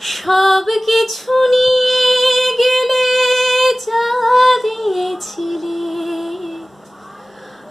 সব কিছু নিয়ে গেলে যা দিয়েছিলে।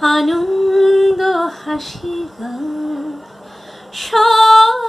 আনন্দ, হাসি সব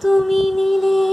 তুমি নিলে।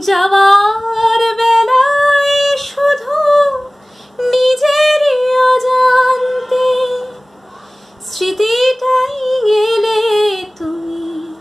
যাওয়ার বেলায় শুধু নিজের অজান্তে স্মৃতিটাই গেলে তুমি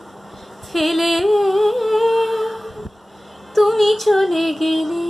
ফেলে চলে গেলে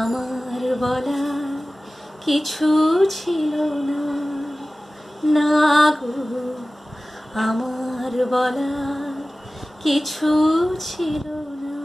আমার বলা কিছু ছিল না। না গো, আমার বলা কিছু ছিল না।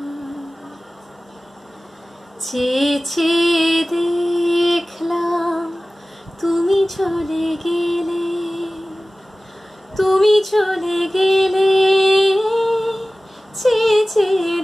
চেয়ে চেয়ে দেখলাম তুমি চলে গেলে, তুমি চলে গেলে চেয়ে চেয়ে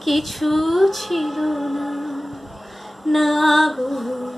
কিছু ছিল না। না গো,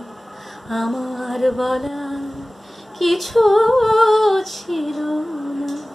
আমার বলা কিছু ছিল না।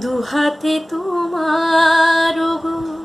দুহাতে তোমার গো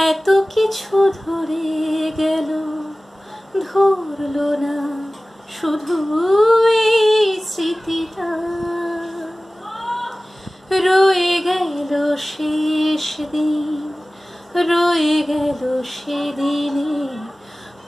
এত কিছু ধরে গেল। ধরলো না শুধু এই স্মৃতিটা। রয়ে গেল শেষ দিন, রয়ে গেল সেদিনে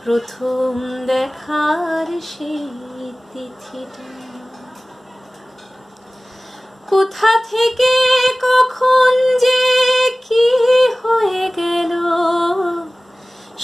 প্রথম দেখার সেই তিথিটা। কোথা থেকে কখন যে কি হয়ে গেল,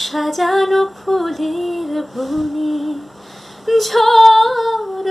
সাজানো ফুলের বনে ঝড়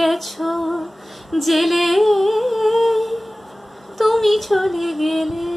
গেছো জেলে, তুমি চলে গেলে।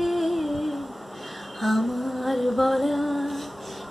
আমার বলা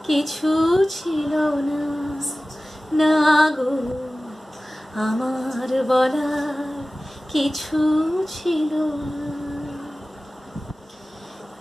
কিছু ছিল না না গো, আমার বলা কিছু ছিল না।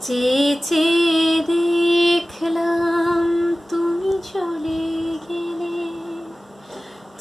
চেয়ে দেখলাম তুমি চলে গেলে,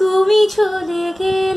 তুমি চলে গেলে।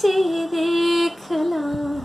চেয়ে দেখলাম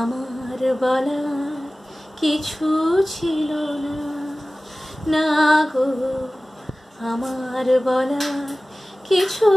আমার বলার কিছু ছিল না। না গো আমার বলার কিছু